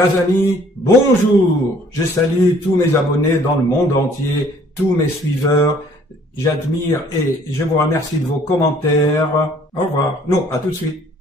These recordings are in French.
Chers amis, bonjour. Je salue tous mes abonnés dans le monde entier, tous mes suiveurs. J'admire et je vous remercie de vos commentaires. Au revoir. Non, à tout de suite.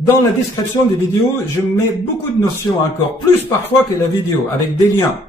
Dans la description des vidéos, je mets beaucoup de notions encore, plus parfois que la vidéo, avec des liens.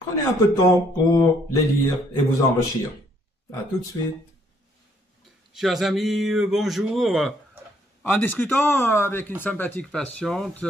Prenez un peu de temps pour les lire et vous enrichir. À tout de suite. Chers amis, bonjour. En discutant avec une sympathique patiente,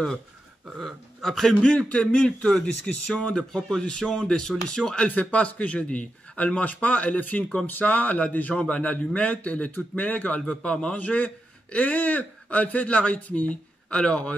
après mille et mille discussions, de propositions, des solutions, elle fait pas ce que je dis. Elle mange pas, elle est fine comme ça, elle a des jambes en allumette, elle est toute maigre, elle veut pas manger, et elle fait de l'arythmie. Alors,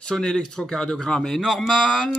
son électrocardiogramme est normal,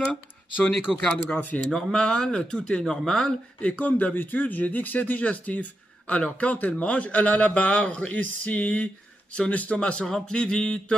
son échocardiographie est normale, tout est normal, et comme d'habitude, j'ai dit que c'est digestif. Alors, quand elle mange, elle a la barre ici, son estomac se remplit vite,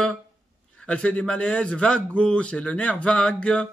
elle fait des malaises vagos, c'est le nerf vague,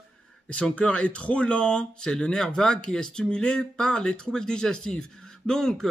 et son cœur est trop lent, c'est le nerf vague qui est stimulé par les troubles digestifs. Donc,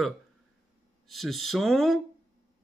ce sont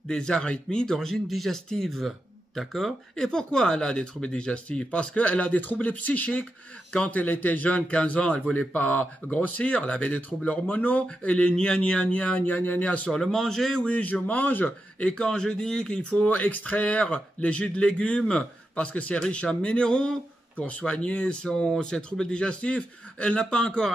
des arythmies d'origine digestive. D'accord? Et pourquoi elle a des troubles digestifs? Parce qu'elle a des troubles psychiques. Quand elle était jeune, 15 ans, elle voulait pas grossir, elle avait des troubles hormonaux, elle est nia nia nia nia nia nia sur le manger, oui, je mange. Et quand je dis qu'il faut extraire les jus de légumes parce que c'est riche en minéraux pour soigner son, ses troubles digestifs, elle n'a pas encore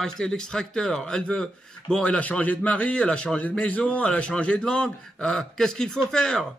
acheté l'extracteur. Elle veut... Bon, elle a changé de mari, elle a changé de maison, elle a changé de langue. Euh, qu'est-ce qu'il faut faire?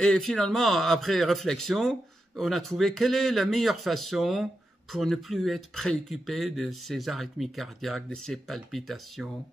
Et finalement, après réflexion, on a trouvé quelle est la meilleure façon pour ne plus être préoccupé de ces arythmies cardiaques, de ces palpitations.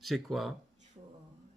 C'est quoi?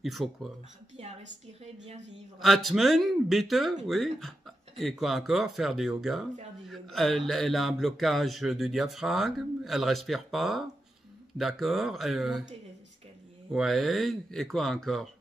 Il faut quoi? Bien respirer, bien vivre. Atmen, bitte, oui. Et quoi encore? Faire du yoga. Faire du yoga. Elle, a un blocage de diaphragme, elle respire pas. D'accord. Euh, Monter les escaliers. Ouais. Et quoi encore?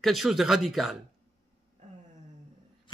Quelque chose de radical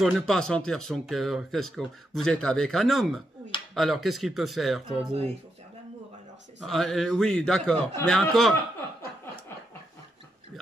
pour ne pas sentir son cœur, qu'est-ce que vous êtes avec un homme Oui. Alors qu'est-ce qu'il peut faire pour Ah, vous bah, il faut faire l'amour, alors c'est ça. Ah, euh, Oui, d'accord. Mais encore,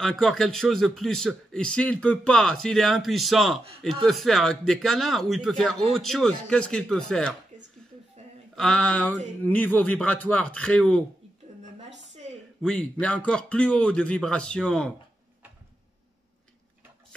encore quelque chose de plus. Et s'il peut pas, s'il est impuissant, il peut faire des câlins ou il peut faire autre chose. Qu'est-ce qu'il peut faire Qu'est-ce qu'il peut faire? Il peut Un niveau vibratoire très haut. Il peut me masser. Oui, mais encore plus haut de vibration.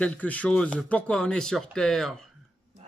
Quelque chose. Pourquoi on est sur Terre?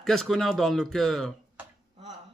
Qu'est-ce qu'on a dans le cœur? Ah,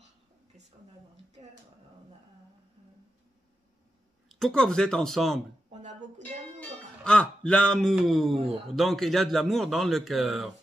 qu'est-ce qu'on a dans le cœur? On a, Pourquoi vous êtes ensemble? on a beaucoup d'amour. Ah, l'amour. Donc il y a de l'amour dans le cœur.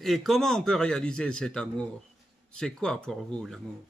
Et comment on peut réaliser cet amour? C'est quoi pour vous l'amour?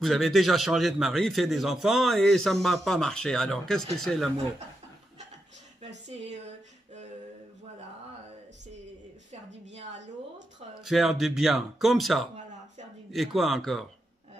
Vous avez déjà changé de mari, fait des enfants et ça ne m'a pas marché. Alors qu'est-ce que c'est l'amour? Ben, c'est, euh, euh, voilà, euh, c'est faire du bien à euh, Faire du bien, comme ça. Voilà, faire du bien. Et quoi encore Euh,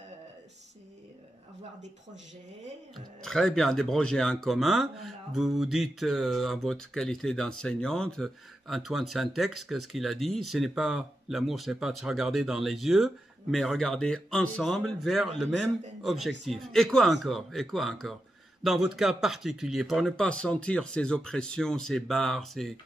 C'est euh, avoir des projets. Très bien, des projets en commun. voilà. Vous dites euh, en votre qualité d'enseignante, Antoine Saint-Ex, qu'est-ce qu'il a dit? Ce n'est pas l'amour, ce n'est pas de se regarder dans les yeux, mais regarder ensemble vers le même objectif. Et quoi encore? Et quoi encore? Dans votre cas particulier, pour ne pas sentir ces oppressions, ces barres, ces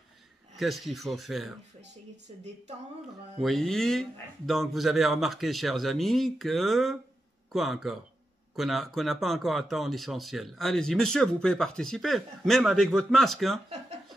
qu'est-ce qu'il faut faire Il faut essayer de se détendre. euh, Oui. ouais. Donc vous avez remarqué, chers amis, que quoi encore qu'on n'a pas encore atteint l'essentiel. Allez-y, monsieur, vous pouvez participer, même avec votre masque. hein.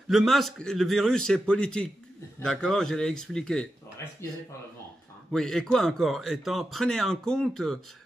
Le masque, le virus, c'est politique. D'accord Je l'ai expliqué. Respirer par le ventre. hein. Oui, et quoi encore Étant, Prenez en compte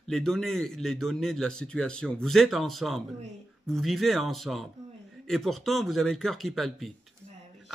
les données, les données de la situation. Vous êtes ensemble, Oui, vous vivez ensemble, oui. et pourtant vous avez le cœur qui palpite,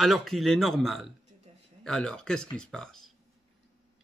alors qu'il est normal. tout à fait. Alors, qu'est-ce qui se passe?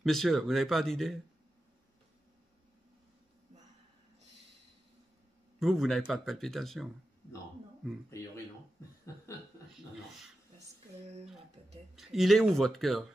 Monsieur, vous n'avez pas d'idée? Vous, vous n'avez pas de palpitation. Non, Hmm. a priori non. non, non. Parce que euh, peut-être. Il est où votre cœur?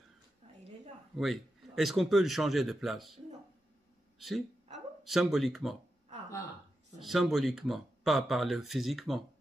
Ah, il est là. Oui. Est-ce qu'on peut le changer de place? Non. Si Ah bon? Symboliquement. Ah, Ah, Symboliquement, pas par le physiquement.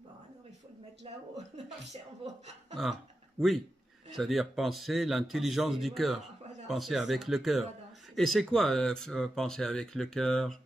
bon, alors il faut le mettre là-haut, cerveau. Ah, oui. C'est-à-dire penser l'intelligence du Voilà, cœur. voilà, Penser avec ça. le cœur. Voilà, Et c'est quoi euh, euh, penser avec le cœur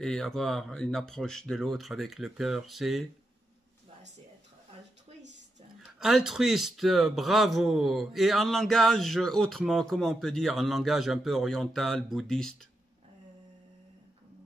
et avoir une approche de l'autre avec le cœur C'est? Bah, être altruiste. Altruiste, euh, bravo. Et en langage autrement, comment on peut dire, en langage un peu oriental, bouddhiste? Euh,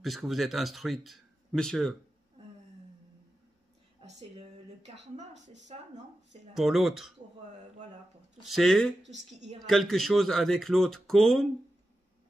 puisque vous êtes instruite. Monsieur, Euh, ah, c'est le, le karma, c'est ça, non? C'est la- pour l'autre, pour, euh, voilà, pour tout, ce- c'est tout ce qui ira. quelque chose avec l'autre compassion.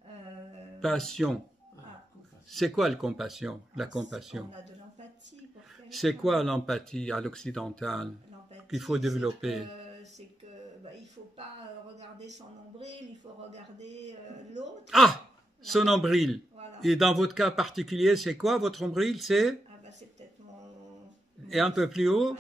Euh, Ah, C'est quoi la compassion La compassion? On a de l'empathie pour quelqu'un. C'est quoi l'empathie à l'occidental L'empathie, qu'il faut c'est développer que- C'est que bah, il faut pas euh, regarder son nombril, il faut regarder euh, l'autre. Ah Son nombril. Voilà. Et dans votre cas particulier, c'est quoi votre nombril? C'est Ah, bah, c'est peut-être mon. Et un peu plus haut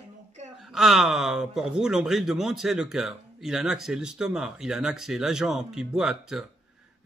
Ah, pour vous, l'ombril du monde, c'est le cœur. Il en a que c'est l'estomac, il en a que c'est la jambe qui boite,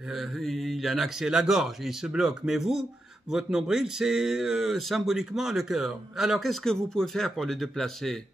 euh, il en a que c'est la gorge, il se bloque. Mais vous, votre nombril, c'est euh, symboliquement le cœur. Alors, qu'est-ce que vous pouvez faire pour le déplacer?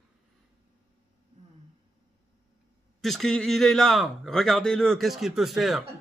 Puisqu'il il est là, regardez-le, qu'est-ce qu'il peut faire?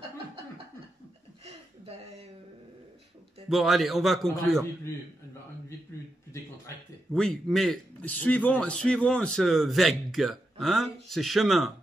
Ben, euh, Bon, allez, on va conclure. Une vie plus, une, une vie plus, plus décontractée. Oui, mais suivons, suivons ce vague, hein, ce chemin.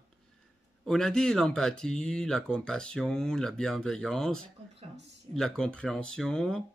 On a dit l'empathie, la compassion, la bienveillance, La compréhension. la compréhension.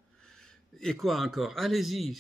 Et quoi encore? Allez-y.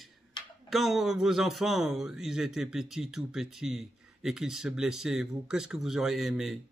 Quand vos enfants, ils étaient petits, tout petits, et qu'ils se blessaient, vous, qu'est-ce que vous auriez aimé?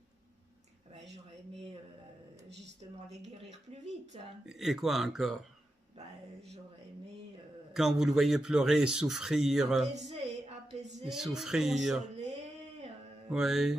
Ben, J'aurais aimé euh, justement les guérir plus vite. hein. Et quoi encore Ben, J'aurais aimé. euh, Quand vous le voyez pleurer et souffrir, apaiser, apaiser, Et souffrir. consoler, euh,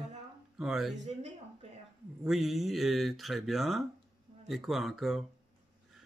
voilà, ouais. les aimer en père, oui, et très bien. voilà. Et quoi encore?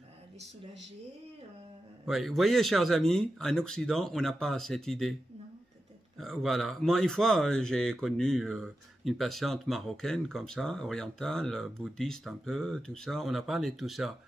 Ben, les soulager. euh, Oui, vous voyez, chers amis, en Occident, on n'a pas cette idée. Non, peut-être pas. Euh, Voilà. Moi, une fois, euh, j'ai connu euh, une patiente marocaine comme ça, orientale, euh, bouddhiste un peu, tout ça. On a parlé de tout ça.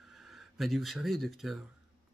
Elle m'a dit, vous savez, docteur,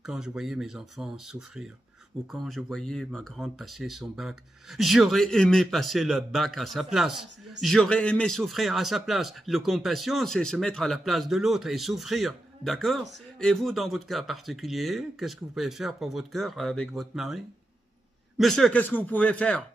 quand je voyais mes enfants souffrir, ou quand je voyais ma grande passer son bac, j'aurais aimé passer le bac à sa place. J'aurais aimé souffrir à sa place. Le compassion, c'est se mettre à la place de l'autre et souffrir. D'accord? Et vous, dans votre cas particulier, qu'est-ce que vous pouvez faire pour votre cœur avec votre mari? Monsieur, qu'est-ce que vous pouvez faire?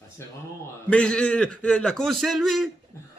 Bah, c'est vraiment. euh, Mais euh, euh, la cause, c'est lui.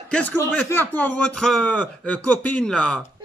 Qu'est-ce que vous pouvez faire pour votre euh, euh, copine, là?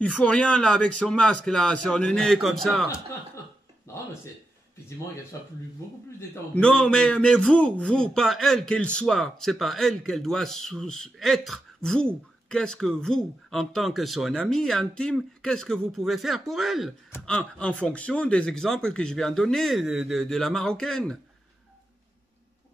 Il faut rien, là, avec son masque, là, sur le nez, comme ça. Non, mais c'est. Effectivement, qu'elle soit plus, beaucoup plus détendue. Non, mais, mais vous, vous, pas elle qu'elle soit. C'est pas elle qu'elle doit sous- être. Vous, qu'est-ce que vous, en tant que son amie intime, qu'est-ce que vous pouvez faire pour elle? En, en fonction des exemples que je viens de donner de, de- de la marocaine.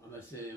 Ah, bah, c'est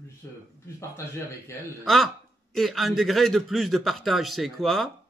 plus, euh, plus partagé avec elle. Ah, et un degré de plus de partage, c'est quoi?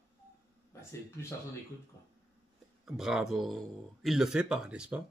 C'est plus à son écoute, quoi. Bravo. Il le fait pas, n'est-ce pas?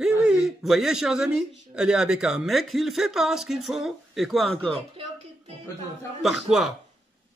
Eh Ah, oui, vous voyez, chers amis, elle est avec un mec, il fait pas ce qu'il faut. Et quoi encore Il est préoccupé On peut par- quoi?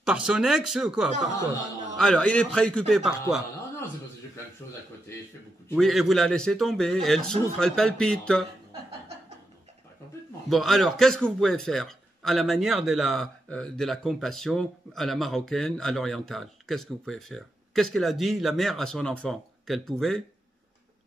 Par son ex ou quoi? Non, Par quoi? non, non. Alors, il est préoccupé par quoi? Ah, Non, non, c'est parce que j'ai plein de choses à côté, je fais beaucoup de choses. Oui, et vous la laissez tomber. Elle souffre, elle palpite. Non, non, non, non, non, non, pas complètement. Bon, alors, qu'est-ce que vous pouvez faire à la manière de la, euh, de la compassion à la marocaine, à l'orientale? Qu'est-ce que vous pouvez faire? Qu'est-ce qu'elle a dit, la mère, à son enfant? Qu'elle pouvait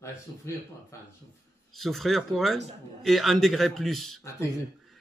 Ouais, souffrir, enfin, souffrir. souffrir pour elle Et un degré plus pour.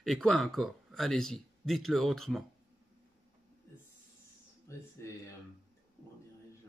Et quoi encore? Allez-y, dites-le autrement. C'est. euh, comment dirais-je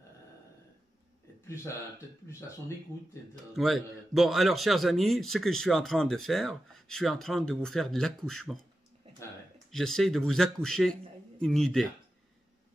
euh, être plus à- Peut-être plus à son écoute. de- Ouais. euh, Bon, alors, chers amis, ce que je suis en train de faire, je suis en train de vous faire de l'accouchement. ah ouais. J'essaie de vous accoucher une idée.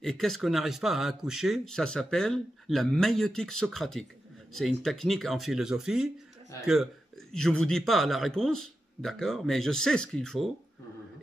Et qu'est-ce qu'on n'arrive pas à accoucher? Ça s'appelle la maïotique socratique. C'est une technique en philosophie que je ne vous dis pas la réponse, d'accord, mais je sais ce qu'il faut.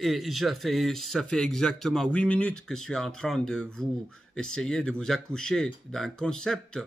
Et ça fait exactement huit minutes que je suis en train de vous essayer de vous accoucher d'un concept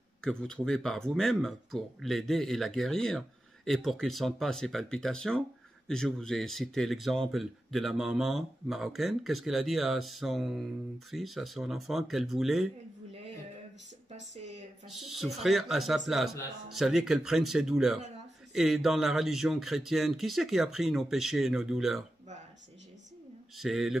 que vous trouvez par vous-même pour l'aider et la guérir et pour qu'il ne sente pas ses palpitations. Je vous ai cité l'exemple de la maman marocaine. Qu'est-ce qu'elle a dit à son fils, à son enfant, qu'elle voulait Elle voulait euh, passer, enfin, Souffrir à sa place. Ça veut dire qu'elle prenne ses douleurs. Voilà. Et dans la religion chrétienne, qui c'est qui a pris nos péchés et nos douleurs? Bah, c'est Jésus. hein. C'est le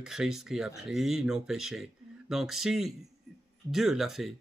Christ qui a pris nos péchés. Donc si Dieu l'a fait,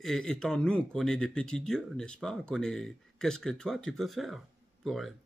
et étant nous qu'on est des petits dieux, n'est-ce pas qu'on est, Qu'est-ce que toi tu peux faire pour elle?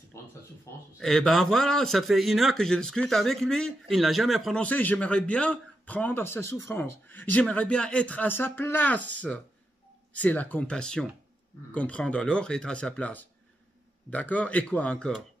C'est prendre sa souffrance aussi. Eh ben voilà, ça fait une heure que je discute avec lui. Il n'a jamais prononcé. J'aimerais bien prendre sa souffrance. J'aimerais bien être à sa place. C'est la compassion. Comprendre l'autre, être à sa place. D'accord? Et quoi encore?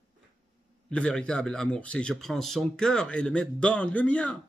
Le véritable amour, c'est je prends son cœur et le mets dans le mien.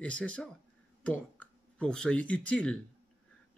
Et c'est ça. Pour, pour que vous soyez utile.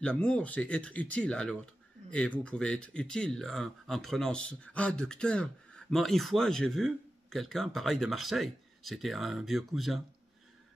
L'amour, c'est être utile à l'autre. Et vous pouvez être utile en, en prenant... ce- Ah, docteur, moi, une fois, j'ai vu quelqu'un, pareil, de Marseille. C'était un vieux cousin.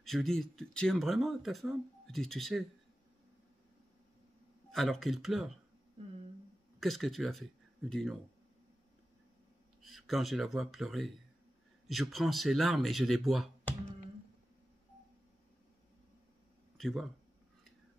Je lui dis, Tu- tu aimes vraiment ta femme? Il dit, tu sais, alors qu'il pleure, Hmm. qu'est-ce que tu as fait? Il dit, non. Quand je la vois pleurer, je prends ses larmes et je les bois. Hmm. Tu vois?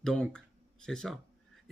Donc, c'est ça.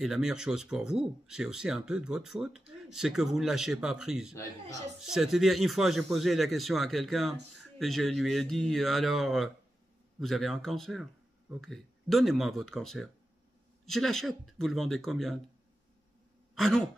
Et la meilleure chose pour vous, c'est aussi un peu de votre faute, c'est que vous ne lâchez pas prise. C'est-à-dire, une fois, j'ai posé la question à quelqu'un, et je lui ai dit, alors, euh, vous avez un cancer Ok. Donnez-moi votre cancer. Je l'achète. Vous le vendez combien? Ah non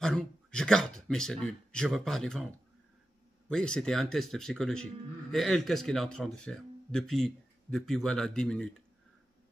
Ah non, je garde mes cellules. Je ne veux pas les vendre. Vous voyez, c'était un test psychologique. Et elle, qu'est-ce qu'elle est en train de faire? Depuis, depuis, voilà, dix minutes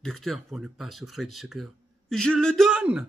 Docteur, pour ne pas souffrir de ce cœur, je le donne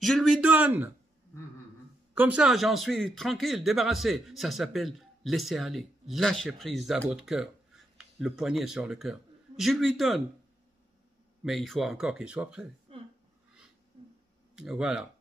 Je lui donne Comme ça, j'en suis tranquille, débarrassé. Ça s'appelle laisser aller, lâcher prise dans votre cœur, le poignet sur le cœur. Je lui donne. Mais il faut encore qu'il soit prêt. Voilà,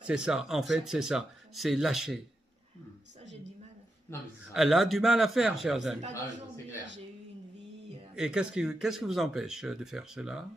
c'est ça. En fait, c'est ça. C'est lâcher. Elle a du mal à faire, chers C'est amis. Ah euh, Et qu'est-ce qui, qu'est-ce qui vous empêche de faire cela?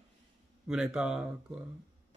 Vous n'avez pas quoi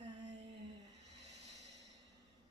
ben,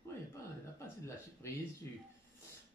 Ouais, il n'y a, pas- assez de lâcher prise. Tu,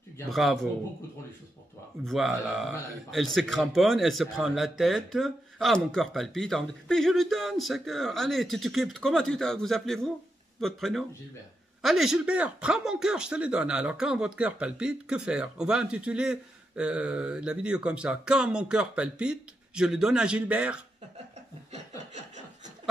tu gardes Bravo. trop- beaucoup trop les choses pour toi. Voilà. Elle se cramponne, elle se prend la tête. Ah, mon cœur palpite. On dit, Mais je lui donne ce cœur. Allez, tu t'occupes. Comment tu vous appelez-vous Votre prénom Gilbert. Allez, Gilbert, prends mon cœur, je te le donne. Alors, quand votre cœur palpite, que faire? On va intituler euh, la vidéo comme ça. Quand mon cœur palpite, je le donne à Gilbert.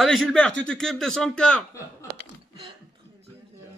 Allez, Gilbert, tu t'occupes de son cœur. euh,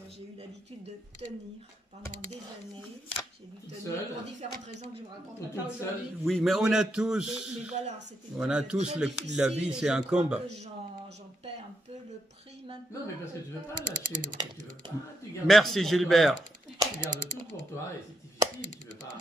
j'ai eu l'habitude de tenir pendant des années. J'ai dû tenir pour différentes raisons que je ne vous raconterai pas aujourd'hui. Oui, mais on a Mais, tous. mais voilà, c'était On a tous le- la vie, c'est un combat. J'en paie un peu le prix maintenant. Non, mais parce que tu ne veux pas lâcher, donc tu veux pas. Tu gardes Merci, Gilbert. toi. Tu gardes tout pour toi et c'est difficile, tu veux pas.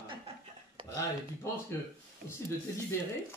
Voilà, et tu penses que aussi de te libérer,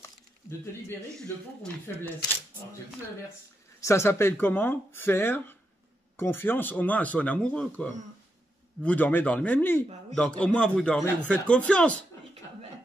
de te libérer, tu le prends comme une faiblesse. Alors que c'est tout l'inverse. Ça s'appelle comment? Faire confiance au moins à son amoureux, quoi. Vous dormez dans le même lit. Bah oui. Donc, au moins, vous dormez, vous faites confiance. Oui, quand même.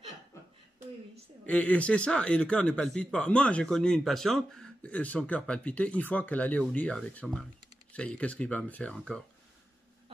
Oui, oui, c'est vrai. Et, et c'est ça, et le cœur ne palpite pas. Moi, j'ai connu une patiente, euh, son cœur palpitait une fois qu'elle allait au lit avec son mari. Ça y est, qu'est-ce qu'il va me faire encore?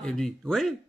Elle me dit, oui.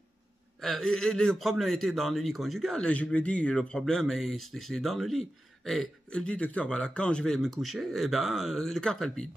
Euh, et, et le problème était dans le lit conjugal. Et je lui ai dit, le problème, est- c'est c'est dans le lit. Et elle dit, docteur, voilà, quand je vais me coucher, eh ben, euh, le cœur palpite.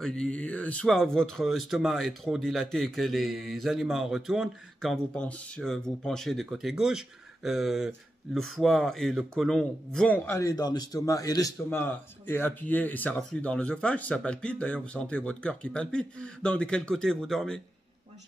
Euh, soit votre estomac est trop dilaté que les aliments retournent, quand vous, pensez, euh, vous penchez du côté gauche, euh, le foie et le côlon vont aller dans l'estomac et l'estomac est appuyé et ça reflue dans l'œsophage, ça palpite, d'ailleurs vous sentez votre cœur qui palpite. Donc de quel côté vous dormez?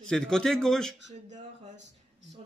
C'est du côté gauche. Je dors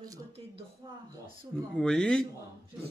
sur le côté droit, Droit. souvent. Oui.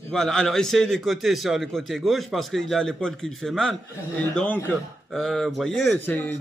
Voilà, alors essayez les côtés sur le côté gauche parce qu'il a l'épaule qui lui fait mal. Et donc, euh, vous voyez, c'est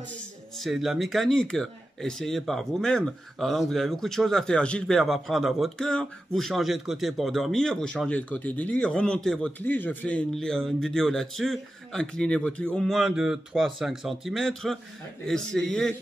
c'est de la mécanique. Essayez par vous-même. Alors, donc, vous avez beaucoup de choses à faire. Gilbert va prendre votre cœur, vous changez de côté pour dormir, vous changez de côté du lit, remontez votre lit. Je fais une, vidéo là-dessus. Inclinez votre lit au moins de 3-5 cm. Essayez.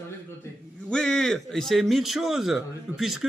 Oui, essayez mille choses, puisque,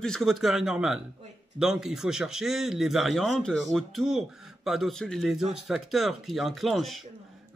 puisque votre cœur est normal. Donc, il faut chercher les variantes autour, pas d'autres, les autres facteurs qui enclenchent.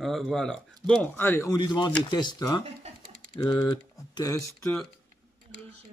Euh, voilà. Bon, allez, on lui demande les tests. Hein. Euh, test.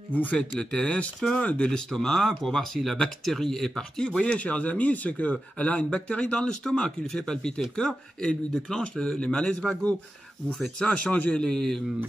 Vous faites le test de l'estomac pour voir si la bactérie est partie. Vous voyez, chers amis, c'est que elle a une bactérie dans l'estomac qui lui fait palpiter le cœur et lui déclenche le- les malaises vagaux. Vous faites ça, changez les, hum,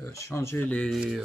euh, changez les, euh,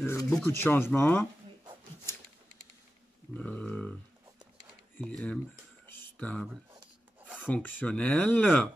euh, beaucoup de changements. Euh, IM stable fonctionnel.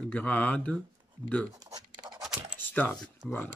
Grade 2. Stable, voilà.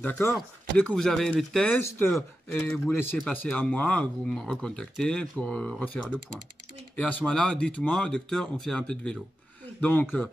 D'accord? Dès que vous avez les tests, et vous laissez passer à moi, vous me recontactez pour euh, refaire le point. Oui. Et à ce moment-là, dites-moi, docteur, on fait un peu de vélo. Oui. Donc, euh,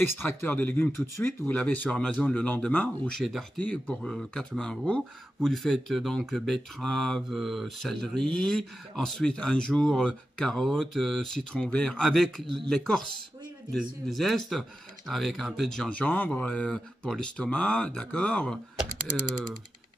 extracteur de légumes tout de suite, vous l'avez sur Amazon le lendemain ou chez Darty pour euh, 80 euros. Vous lui faites euh, donc betterave, euh, céleri, ensuite un jour euh, carotte, euh, citron vert avec l'écorce des, des zestes, avec un peu de gingembre euh, pour l'estomac, d'accord. Euh,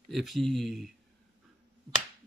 et puis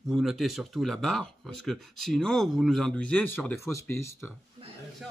vous notez surtout la barre, parce que sinon vous nous induisez sur des fausses pistes.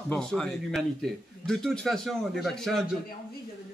Bon, sauver l'humanité. De toute façon, les vaccins. de-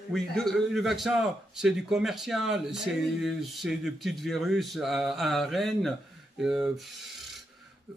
oui, de- euh, le vaccin, c'est du commercial, Ben c'est c'est des petits virus à, à arène. Euh,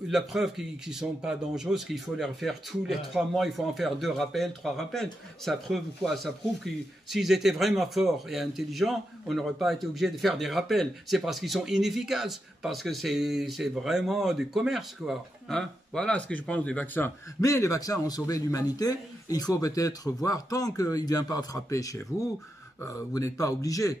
la preuve qu'ils ne sont pas dangereux, c'est qu'il faut les refaire tous les Ouais. trois mois, il faut en faire deux rappels, trois rappels. Ça prouve quoi Ça prouve que s'ils étaient vraiment forts et intelligents, on n'aurait pas été obligé de faire des rappels. C'est parce qu'ils sont inefficaces, parce que c'est vraiment du commerce, quoi. Hein voilà ce que je pense des vaccins. Mais les vaccins ont sauvé l'humanité. Il faut peut-être voir, tant qu'il ne vient pas frapper chez vous, euh, vous n'êtes pas obligé.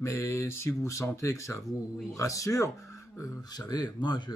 Mais si vous sentez que ça vous rassure, euh, vous savez, moi, je.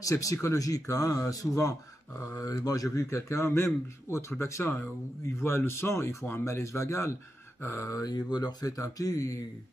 C'est psychologique. Hein, souvent, euh, moi, j'ai vu quelqu'un, même autre vaccin, où ils voient le sang, ils font un malaise vagal. Euh, et vous leur faites un petit.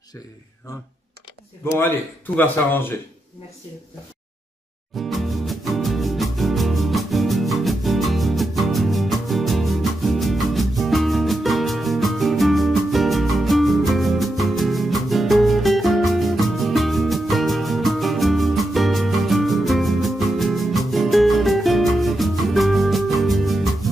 C'est. Hein. Bon, allez, tout va s'arranger. Merci, docteur.